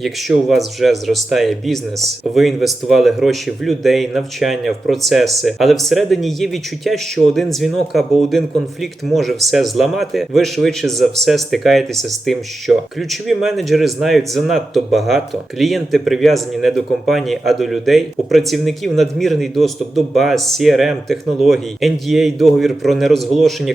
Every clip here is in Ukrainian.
Якщо у вас вже зростає бізнес, ви інвестували гроші в людей, навчання, в процеси, але всередині є відчуття, що один дзвінок або один конфлікт може все зламати. Ви швидше за все стикаєтеся з тим, що ключові менеджери знають занадто багато, клієнти прив'язані не до компанії, а до людей. У працівників надмірний доступ до баз, CRM, технологій, NDA, договір про нерозголошення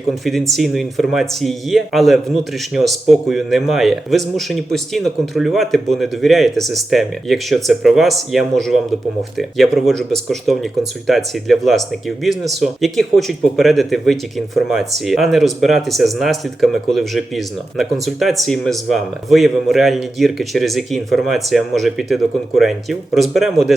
конфіденційної інформації є, але внутрішнього спокою немає. Ви змушені постійно контролювати, бо не довіряєте системі. Якщо це про вас, я можу вам допомогти. Я проводжу безкоштовні консультації для власників бізнесу, які хочуть попередити витік інформації, а не розбиратися з наслідками, коли вже пізно. На консультації ми з вами виявимо реальні дірки, через які інформація може піти до конкурентів. Розберемо, де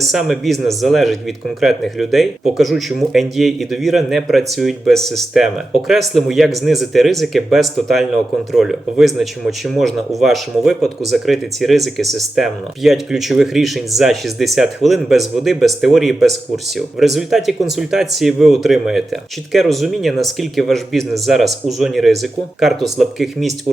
саме бізнес залежить від конкретних людей. Покажу, чому NDA і довіра не працюють без системи. Окреслимо, як знизити ризики без тотального контролю. Визначимо, чи можна у вашому випадку закрити ці ризики системно. 5 ключових рішень за 60 хвилин без води, без теорії, без курсів. В результаті консультації ви отримаєте чітке розуміння, наскільки ваш бізнес зараз у зоні ризику, карту слабких місць у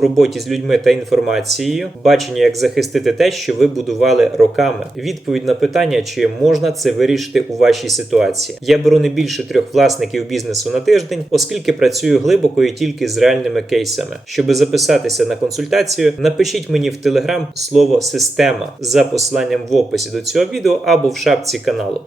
роботі з людьми та інформацією, бачення, як захистити те, що ви будували роками. Відповідь на питання, чи можна це вирішити у вашій ситуації. Я беру не більше трьох власників бізнесу на тиждень, оскільки працюю глибоко і тільки з реальними кейсами. Щоби записатися на консультацію, напишіть мені в телеграм слово система за посиланням в описі до цього відео або в шапці каналу.